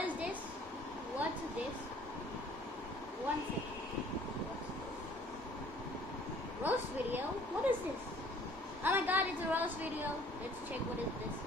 What is this? What's this? One second. What's this? Roast video? What is this? Oh my god, it's a roast video. Let's check what is this.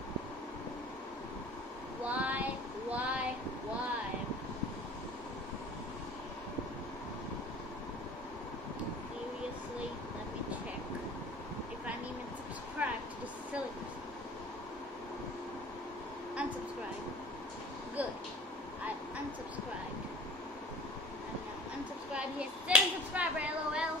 Unsubscribed. He has subscriber. LOL.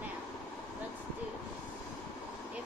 Now, let's do this. If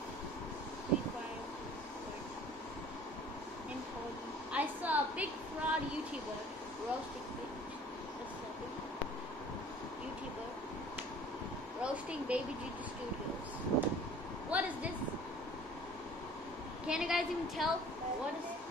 Fire were important. I saw a big fraud YouTuber roasting bitch. That's a big YouTuber roasting Baby Juju Studios. What is this? Can you guys even tell what is?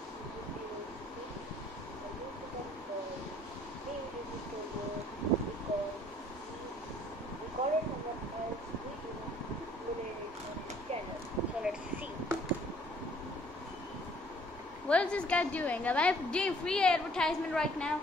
What is this guy doing? Am I doing free advertisement right now?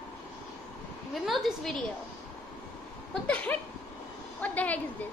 Remove this video. What the heck? What the heck is this?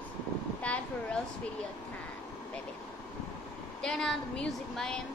Time for roast video time, baby. Turn on the music, man.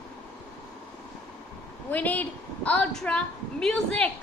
We need ultra music.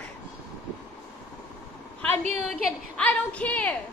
You get? I don't care.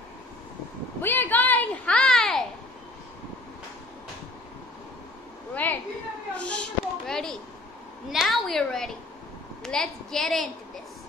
We are going high. Ready? Ready. Now we're ready. Let's get into this.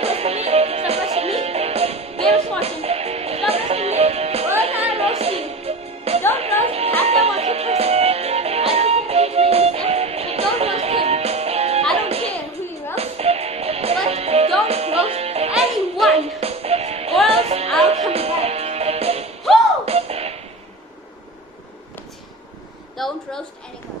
Don't roast anyone.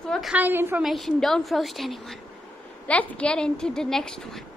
For kind information, don't roast anyone. Let's get into the next one.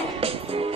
Beijo!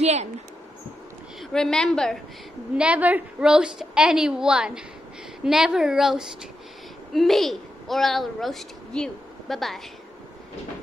Again. Remember, never roast anyone. Never roast me, or I'll roast you. Bye bye.